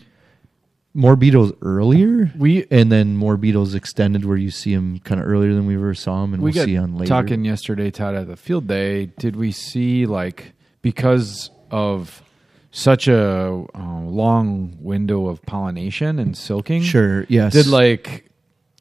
more beetles earlier. We- and then more beetles extended, where you see them kind of earlier than we ever saw them, and we will see on later. talking yesterday, Todd, at the field day. Did we see like because of such a uh, long window of pollination and silking? Sure. Yes. Did like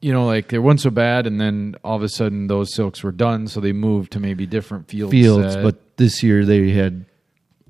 you know like they weren't so bad, and then all of a sudden those silks were done, so they moved to maybe different fields. fields, but this year they had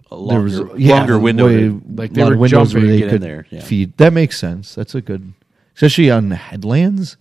A there longer, was yeah, longer window. way- to- like a they were windows jumping where they to in could there, yeah. feed. That makes sense. That's a good, especially on the headlands.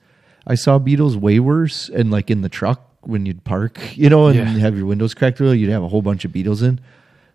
I saw beetles way worse, and like in the truck when you'd park, you know, and Yeah. have your windows cracked early, you'd have a whole bunch of beetles in.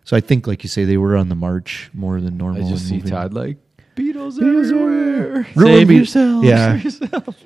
So I think, like you say, they were on the march more than normal. I normal. just see moving. Todd like beetles, Beetles everywhere. Ruin Save beet- yourself, Yeah, yourself.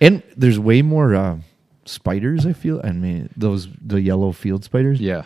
and there's way more uh, spiders. I feel. I mean, those the yellow field spiders. Yeah,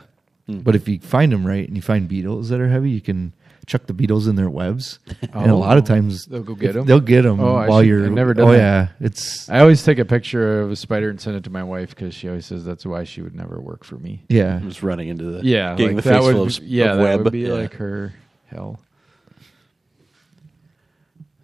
Mm-hmm. But if you find them right and you find beetles that are heavy, you can chuck the beetles in their webs. and a Oh. lot of oh. times They'll go get if- 'em? They'll get them Oh, while should- you're. I've never done Oh that. yeah, it's I always take a picture of a spider and send it to my wife because she always says that's why she would never work for me. yeah. I'm Just running into the Yeah, getting like the that face would full of, s- yeah, of that web. would be Yeah. like her hell.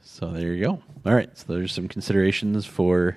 So there you go. All right. So there's some considerations for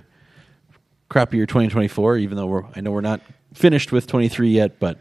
crop year 2024. Even though we're, I know we're not finished with 23 yet, but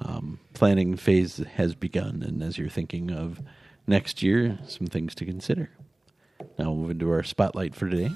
um, planning phase has begun. And as you're thinking of next year, some things to consider. Now we'll move into our spotlight for today.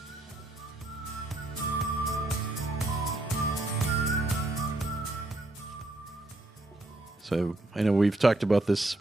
So I know we've talked about this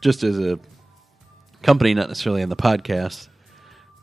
just as a company, not necessarily on the podcast,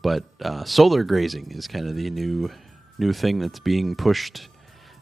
but uh, solar grazing is kind of the new new thing that's being pushed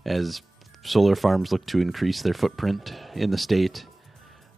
as solar farms look to increase their footprint in the state.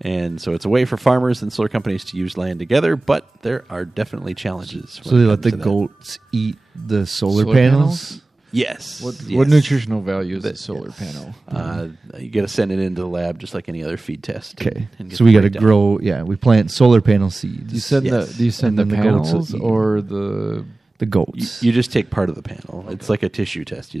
And so it's a way for farmers and solar companies to use land together, but there are definitely challenges. So they let the goats eat the solar, Solar panels. panels? Yes. What yes. what nutritional value is That- a solar yes. panel? Uh, you got to send it into the lab just like any other feed test. Okay, so we got to grow. Yeah, we plant solar panel seeds. Do you send Yes. the do you send the the goats panels eat. or the the You, goats. you just take part of the panel. It's like a tissue test. You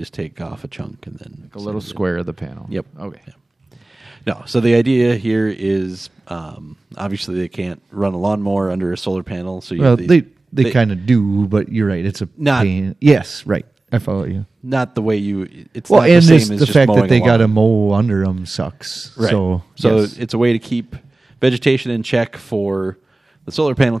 just take off a chunk and then like a little send it. square of the panel? Yep. Okay. Yeah. No. So the idea here is um, obviously they can't run a lawnmower under a solar panel. So you, well, they they, kind of do, but you're right. It's a Not- pain. Yes, right. I follow you. not the way you. It's Well, not and the same this, as the just fact mowing that they a got to lawn. mow under them sucks. Right. So, so yes. it's a way to keep vegetation in check for the solar panel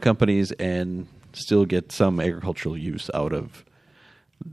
companies and still get some agricultural use out of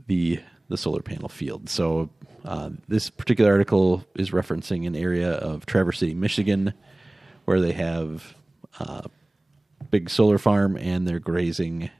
the the solar panel field. So uh, this particular article is referencing an area of Traverse City, Michigan, where they have a big solar farm and they're grazing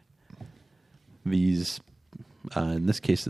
these. Uh, in this case,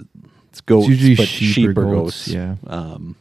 it's goats, usually but sheep sheep, or or goats, goats. yeah. Um,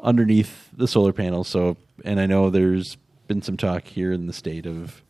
underneath the solar panel. So, and I know there's been some talk here in the state of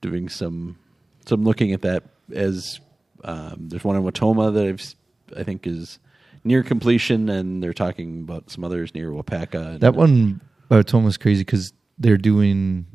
doing some some looking at that as um, there's one in Wautoma that I've I think is near completion, and they're talking about some others near Waupaca. and- That one, uh, Toma's crazy because they're doing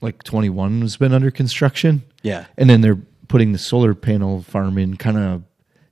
like 21 has been under construction. yeah, and then they're putting the solar panel farm in kind of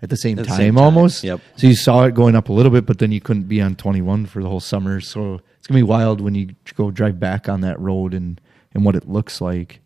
at the same At the time same time, almost. yep. So you saw it going up a little bit, but then you couldn't be on 21 for the whole summer. So it's gonna be wild when you go drive back on that road and and what it looks like.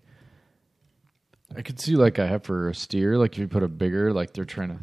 I could see like a heifer or a steer. Like if you put a bigger, like they're trying to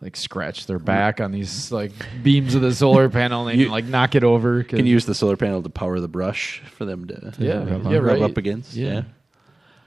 like scratch their mm. back on these like beams of the solar panel and You- like knock it over. 'cause- can use the solar panel to power the brush for them to yeah, rub yeah, on. right. up against. Yeah. yeah.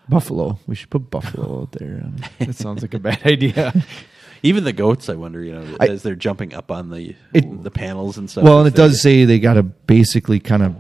Buffalo, we should put buffalo out there. That sounds like a bad idea. Even the goats, I wonder, you know, I- as they're jumping up on the It- the panels and stuff. well, and it does say they got to basically kind of,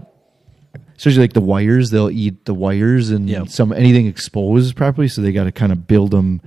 especially like the wires, they'll eat the wires and Yep. some anything exposed properly. So they got to kind of build them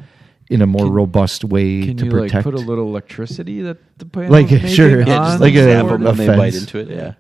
in a more Can- robust way Can to you protect. like put a little electricity that the panel Like, sure. yeah, just like like a- zap a and they bite into it. Yeah.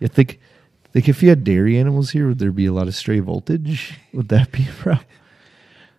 You think, think if you had dairy animals here, would there be a lot of stray voltage? Would that be a problem?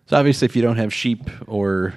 So obviously, if you don't have sheep or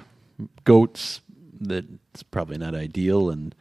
goats, that's probably not ideal. And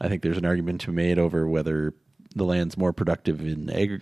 I think there's an argument to be made over whether the land's more productive in egg,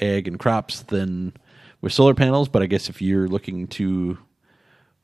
ag and crops than with solar panels. But I guess if you're looking to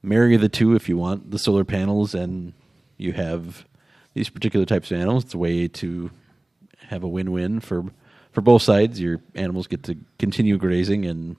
marry the two, if you want the solar panels and you have these particular types of animals, it's a way to have a win-win for for both sides. Your animals get to continue grazing and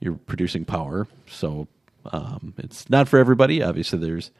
you're producing power. So um, it's not for everybody. Obviously, there's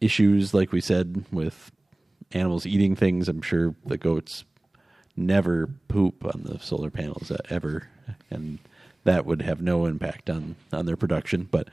issues, like we said, with animals eating things. I'm sure the goats never poop on the solar panels ever, and that would have no impact on on their production. But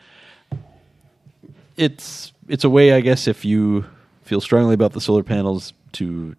it's it's a way, I guess, if you feel strongly about the solar panels, to,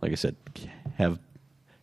like I said, have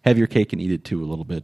have your cake and eat it too a little bit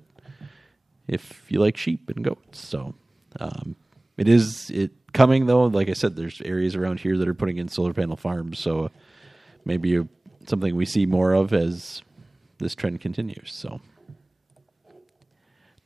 if you like sheep and goats. So um, it is it coming though. Like I said, there's areas around here that are putting in solar panel farms. So maybe something we see more of as this trend continues. So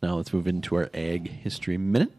now let's move into our ag history minute.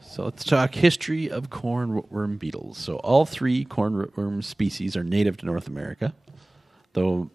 So let's talk history of corn rootworm beetles. So all three corn rootworm species are native to North America, though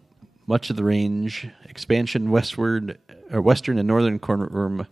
much of the range expansion westward or western and northern corn rootworm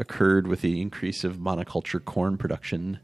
occurred with the increase of monoculture corn production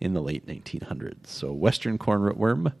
in the late 1900s. So western corn rootworm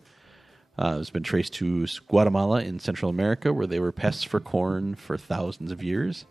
uh, has been traced to Guatemala in Central America, where they were pests for corn for thousands of years.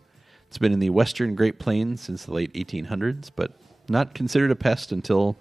It's been in the western Great Plains since the late 1800s, but not considered a pest until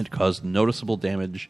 it caused noticeable damage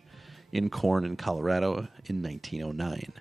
in corn in Colorado in 1909.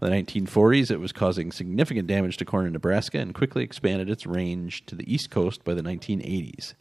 By the 1940s, it was causing significant damage to corn in Nebraska and quickly expanded its range to the east coast by the 1980s.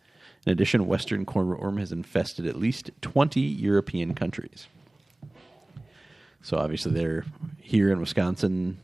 In addition, western corn rootworm has infested at least 20 European countries. So obviously, they're here in Wisconsin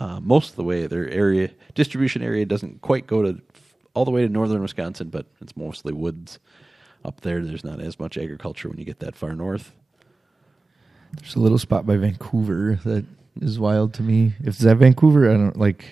uh, most of the way. Their area distribution area doesn't quite go to all the way to northern Wisconsin, but it's mostly woods up there. There's not as much agriculture when you get that far north. There's a little spot by Vancouver that is wild to me. If it's that Vancouver, I don't like.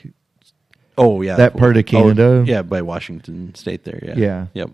Oh yeah, That part of oh, Canada? Oh, yeah, by Washington State there. Yeah. Yeah. Yep.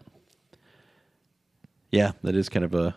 Yeah, that is kind of a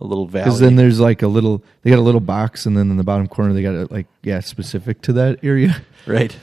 a little valley. Because then there's like a little, they got a little box, and then in the bottom corner they got it like yeah specific to that area, right.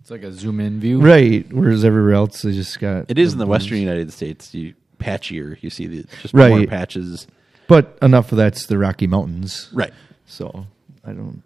It's like a zoom in view. right? Whereas everywhere else they just got It is in the blues. western United States. You patchier. You see the just more Right. patches. but enough of that's the Rocky Mountains, Right. So I don't,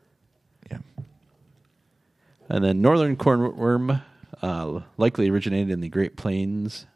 yeah. And then northern cornworm uh, likely originated in the Great Plains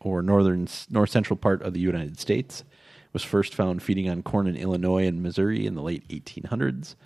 or northern north central part of the United States. Was first found feeding on corn in Illinois and Missouri in the late 1800s.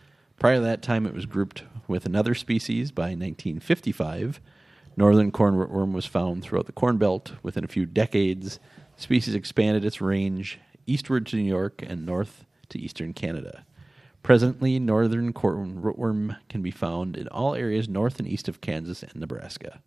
Prior to that time, it was grouped with another species. By 1955, northern cornworm was found throughout the Corn Belt. Within a few decades, species expanded its range eastward to New York and north to eastern Canada. Presently, northern corn rootworm can be found in all areas north and east of Kansas and Nebraska.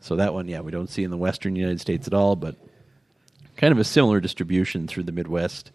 So that one, yeah, we don't see in the western United States at all, but kind of a similar distribution through the Midwest.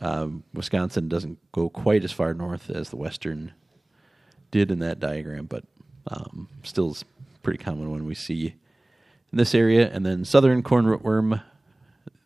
Um, Wisconsin doesn't go quite as far north as the western did in that diagram, but um, still is pretty common when we see in this area. And then southern corn rootworm,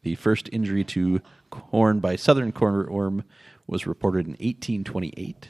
the first injury to corn by southern corn rootworm was reported in 1828.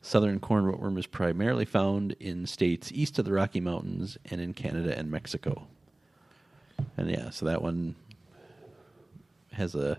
Southern corn rootworm is primarily found in states east of the Rocky Mountains and in Canada and Mexico. And yeah, so that one has a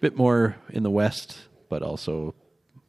bit more in the west, but also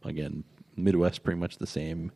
again Midwest pretty much the same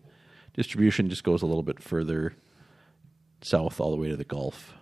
distribution. Just goes a little bit further south, all the way to the Gulf.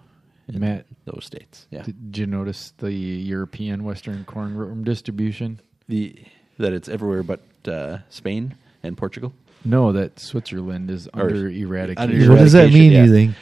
in Matt, those states, yeah. did you notice the European Western corn rootworm distribution? The that it's everywhere but uh, Spain and Portugal. No, that Switzerland is Or- under eradication. under What does that mean? yeah. You think?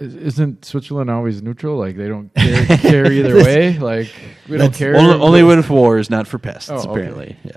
Is- Isn't Switzerland always neutral? Like they don't care, care either way. Like we don't That's care. Only, only when for wars, not for pests. Oh, okay. apparently, yeah.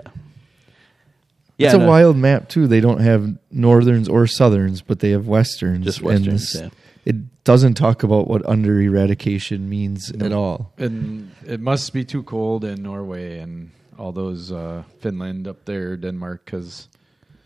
it's a no, wild map too. They don't have northerns or southerns, but they have westerns. Just and westerns, this- yeah. It doesn't talk about what under eradication means at all. and it must be too cold in Norway and all those uh, Finland up there, Denmark, because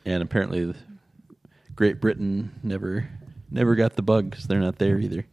And apparently, Great Britain never never got the bug 'cause they're not there either,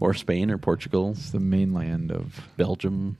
or Spain or Portugal, it's the mainland of. Belgium.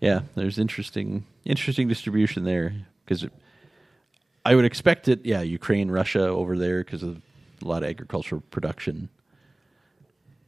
Yeah, there's interesting interesting distribution there because I would expect it. Yeah, Ukraine, Russia over there because of a lot of agricultural production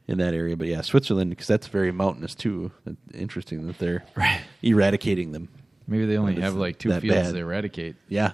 in that area. But yeah, Switzerland because that's very mountainous too. Interesting that they're Right. Eradicating them. Maybe they only What is have like two that fields bad? to eradicate. Yeah.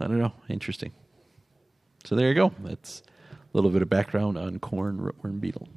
I don't know. Interesting. So there you go. That's a little bit of background on corn rootworm beetle.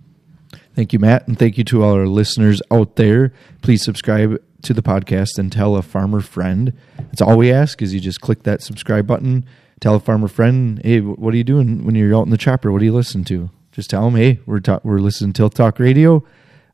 Thank you, Matt, and thank you to all our listeners out there. Please subscribe to the podcast and tell a farmer friend. That's all we ask is you just click that subscribe button, tell a farmer friend, hey, what are you doing when you're out in the chopper? What do you listen to? Just tell them, hey, we're ta- we're listening to Tilt Talk Radio.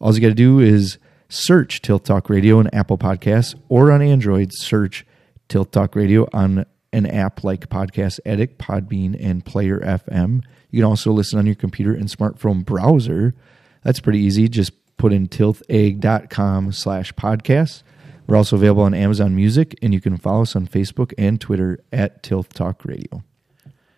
All you got to do is search Tilt Talk Radio on Apple Podcasts or on Android. Search Tilt Talk Radio on an app like Podcast Addict, Podbean, and Player FM. You can also listen on your computer and smartphone browser. That's pretty easy. Just put in tiltegg.com slash podcast. We're also available on Amazon Music, and you can follow us on Facebook and Twitter at Tilt Talk Radio.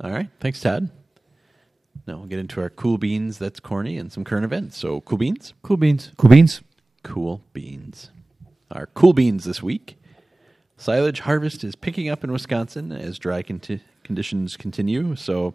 All right. Thanks, Todd. Now we'll get into our cool beans that's corny and some current events. So, cool beans? Cool beans. Cool beans? Cool beans. Our cool beans this week. Silage harvest is picking up in Wisconsin as dry conti- conditions continue. So,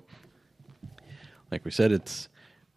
like we said, it's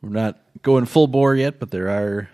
we're not going full bore yet, but there are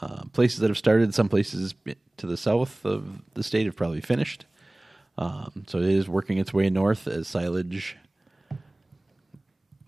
uh, places that have started. Some places to the south of the state have probably finished. Um, so it is working its way north as silage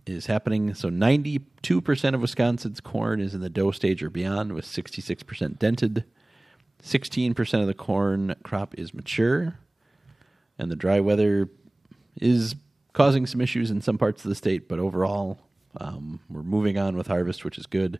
is happening. So 92% of Wisconsin's corn is in the dough stage or beyond, with 66% dented. 16% of the corn crop is mature, and the dry weather is causing some issues in some parts of the state, but overall, um, we're moving on with harvest, which is good.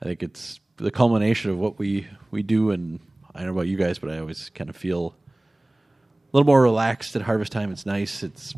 I think it's the culmination of what we, we do, and I don't know about you guys, but I always kind of feel a little more relaxed at harvest time. It's nice. It's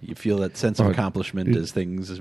you feel that sense of Oh, accomplishment as things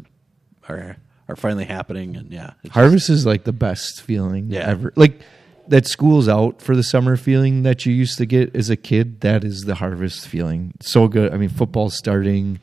are are finally happening, and yeah, it's Harvest is like the best feeling Yeah. ever. Like that school's out for the summer feeling that you used to get as a kid. That is the harvest feeling. So good. I mean, football's starting.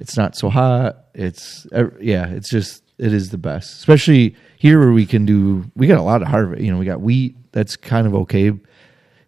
It's not so hot. It's yeah. It's just it is the best. Especially here where we can do. We got a lot of harvest. You know, we got wheat. That's kind of okay.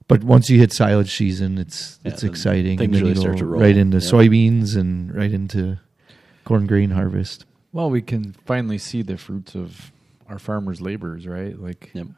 But once you hit silage season, it's Yeah, it's exciting. things and really start to roll. right into Yeah. soybeans and right into corn grain harvest. Well, we can finally see the fruits of our farmers' labors, right? Like Yep.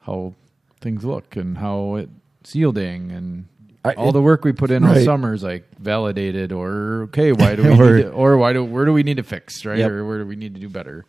how things look and how it's yielding and I- all it- the work we put in all Right. summer is like validated or okay, why do we Or- need to, or why do where do we need to fix, right? Yep. Or where do we need to do better?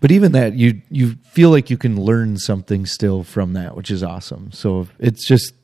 But even that, you you feel like you can learn something still from that, which is awesome. So it's just,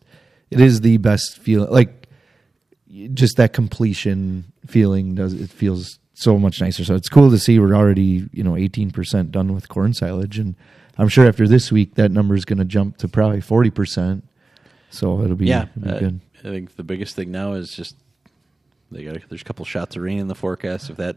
it is the best feeling. Like just that completion feeling does it feels so much nicer. So it's cool to see we're already you know eighteen percent done with corn silage, and I'm sure after this week that number is going to jump to probably forty percent. So it'll be, yeah, it'll be uh, good. I think the biggest thing now is just they got there's a couple shots of rain in the forecast. If that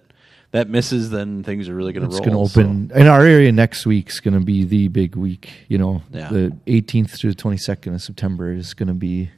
that misses, then things are really going to roll. It's going to open in our area next week's going to be the big week. You know, Yeah. the 18th to the 22nd of September is going to be.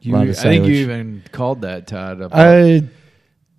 You, lot I of think you even called that Todd. About, I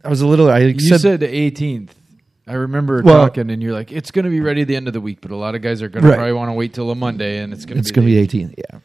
I was a little. I you said, said the 18th. I remember Well- talking, and you're like, "It's going to be ready at the end of the week," but a lot of guys are going to probably want to wait till a Monday, and it's going to it's be going to the be 18th. Yeah,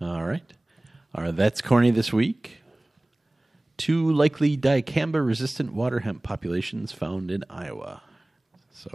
yeah. All right. All right, that's corny this week. Two likely dicamba resistant water hemp populations found in Iowa. So,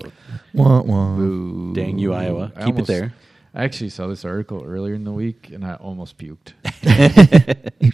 Wah, wah. Boo. dang you, Iowa. I Keep almost- it there. I actually saw this article earlier in the week, and I almost puked.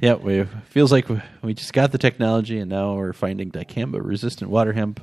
Yeah, we feels like we, we just got the technology, and now we're finding dicamba resistant water hemp.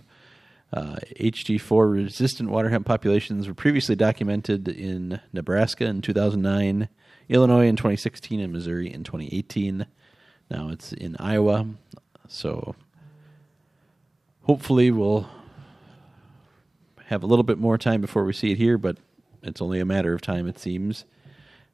Uh, HG4 resistant water hemp populations were previously documented in Nebraska in 2009, Illinois in 2016, and Missouri in 2018. Now it's in Iowa, so hopefully we'll have a little bit more time before we see it here, but it's only a matter of time, it seems,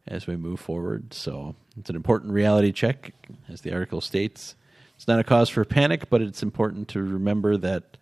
as we move forward. So it's an important reality check, as the article states. It's not a cause for panic, but it's important to remember that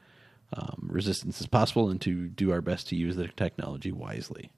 um, resistance is possible and to do our best to use the technology wisely.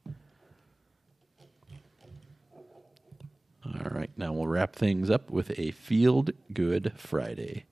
All right, now we'll wrap things up with a Field Good Friday.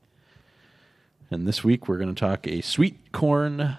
And this week we're going to talk a sweet corn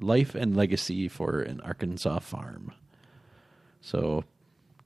life and legacy for an Arkansas farm. So,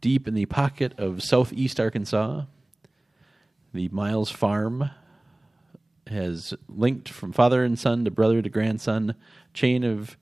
deep in the pocket of southeast Arkansas, the Miles Farm has linked from father and son to brother to grandson. Chain of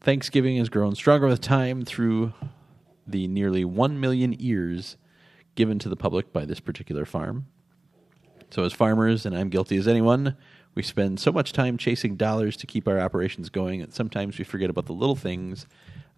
Thanksgiving has grown stronger with time through the nearly one million ears given to the public by this particular farm. So, as farmers, and I'm guilty as anyone, we spend so much time chasing dollars to keep our operations going that sometimes we forget about the little things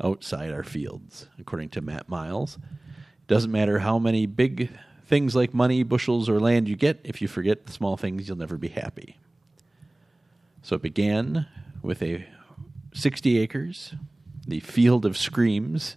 outside our fields, according to Matt Miles. It doesn't matter how many big things like money, bushels, or land you get, if you forget the small things, you'll never be happy. So it began with a 60 acres, the field of screams,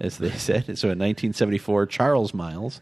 as they said. So in 1974, Charles Miles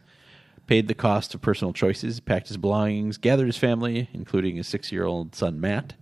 paid the cost of personal choices, packed his belongings, gathered his family, including his six year old son Matt,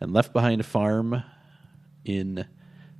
and left behind a farm in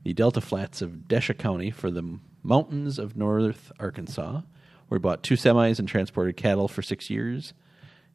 the Delta Flats of Desha County for the mountains of North Arkansas, where he bought two semis and transported cattle for six years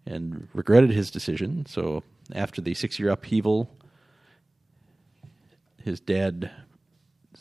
and regretted his decision. So after the six year upheaval, his dad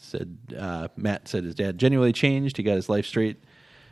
said, uh, Matt said his dad genuinely changed. He got his life straight,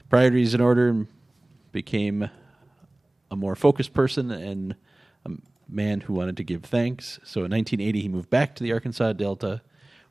priorities in order, and became a more focused person and a man who wanted to give thanks. So in 1980, he moved back to the Arkansas Delta,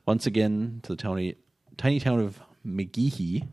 once again to the tiny, tiny town of McGehee.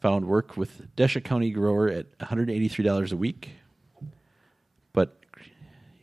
Found work with Desha County grower at $183 a week, but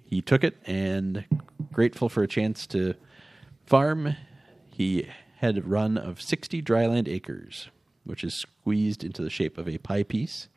he took it and grateful for a chance to farm. He had a run of 60 dryland acres, which is squeezed into the shape of a pie piece.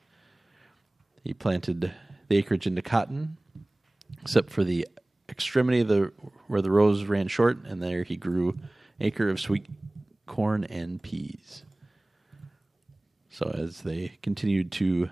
He planted the acreage into cotton, except for the extremity of the where the rows ran short, and there he grew acre of sweet corn and peas. So as they continued to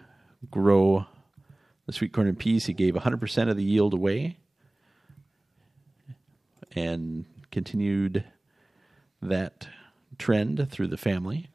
grow the sweet corn and peas, he gave 100% of the yield away and continued that trend through the family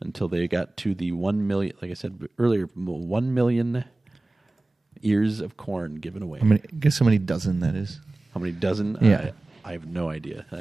until they got to the 1 million, like I said earlier, 1 million ears of corn given away. How many, guess how many dozen that is? How many dozen? Yeah. I, I have no idea. I,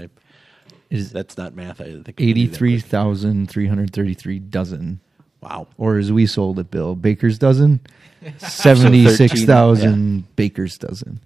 It is that's not math. I think I can do that eighty-three quick. thousand three hundred thirty-three dozen, Wow. or as we sold it, Bill, baker's dozen, seventy-six thousand baker's dozen.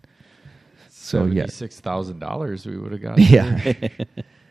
So yeah, six thousand dollars we would have got. yeah.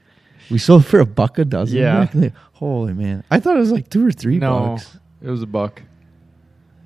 we sold for a buck a dozen. Yeah. then. Holy man, I thought it was like two or three no, bucks. it was a buck.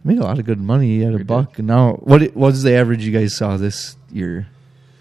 Made a lot of good money. You had a did. buck, and now what? What was the average you guys saw this year?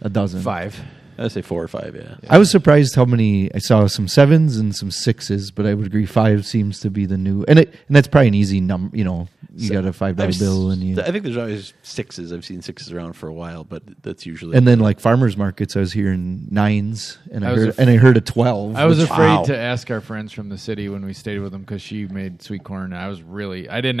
A dozen. Five. I'd say four or five. Yeah. I was surprised how many I saw some sevens and some sixes, but I would agree five seems to be the new and it and that's probably an easy number. You know, you So, got a five dollar I've bill s- and you I think there's always sixes. I've seen sixes around for a while, but that's usually and then like farmers markets, I was hearing nines and I, I was heard af- and I heard a twelve. I was which- afraid Wow. to ask our friends from the city when we stayed with them because she made sweet corn. I was really I didn't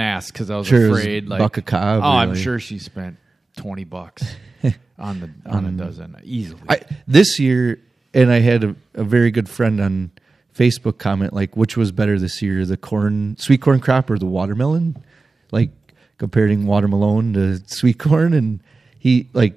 ask because I was Sure, it was afraid. Like, buck a cob, oh, I'm really. sure she spent twenty bucks on the on a um, dozen easily. I, this year, and I had a, a very good friend on Facebook comment like, which was better this year, the corn, sweet corn crop, or the watermelon? Like comparing watermelon to sweet corn, and he like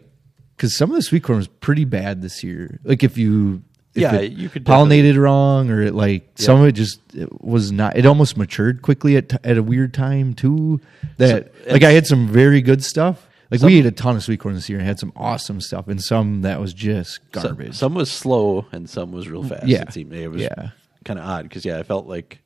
because some of the sweet corn was pretty bad this year. Like if you if Yeah, you could pollinated wrong, or it like some of it just it was not. It almost matured quickly at t- at a weird time too. That So, like I had some very good stuff. Like Some- we ate a ton of sweet corn this year and had some awesome stuff, and some that was just garbage. some was slow and some was real fast. Yeah. It seemed it was Yeah. kind of odd because yeah, I felt like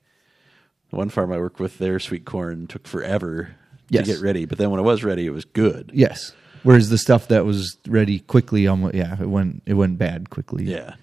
the one farm I worked with, their sweet corn took forever Yes. to get ready, but then when it was ready, it was good. yes. Whereas the stuff that was ready quickly, almost yeah, it went it went bad quickly. Yeah.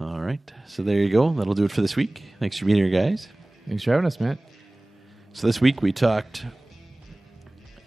All right, so there you go. That'll do it for this week. Thanks for being here, guys. Thanks for having us, Matt. So this week we talked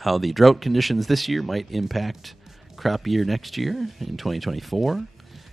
how the drought conditions this year might impact crop year next year in 2024.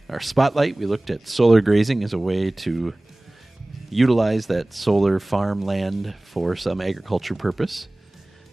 Our spotlight, we looked at solar grazing as a way to utilize that solar farmland for some agriculture purpose.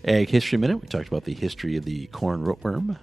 Ag History Minute, we talked about the history of the corn rootworm.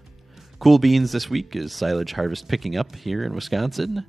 Cool beans this week is silage harvest picking up here in Wisconsin.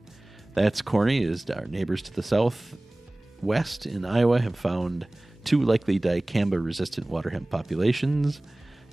That's corny, as our neighbors to the south west in Iowa have found two likely dicamba resistant water hemp populations.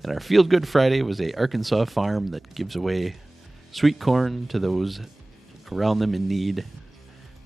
And our Field Good Friday was a Arkansas farm that gives away sweet corn to those around them in need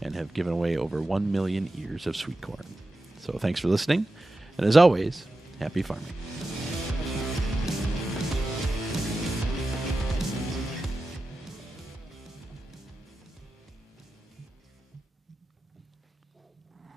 and have given away over 1 million ears of sweet corn. So thanks for listening. And as always, happy farming.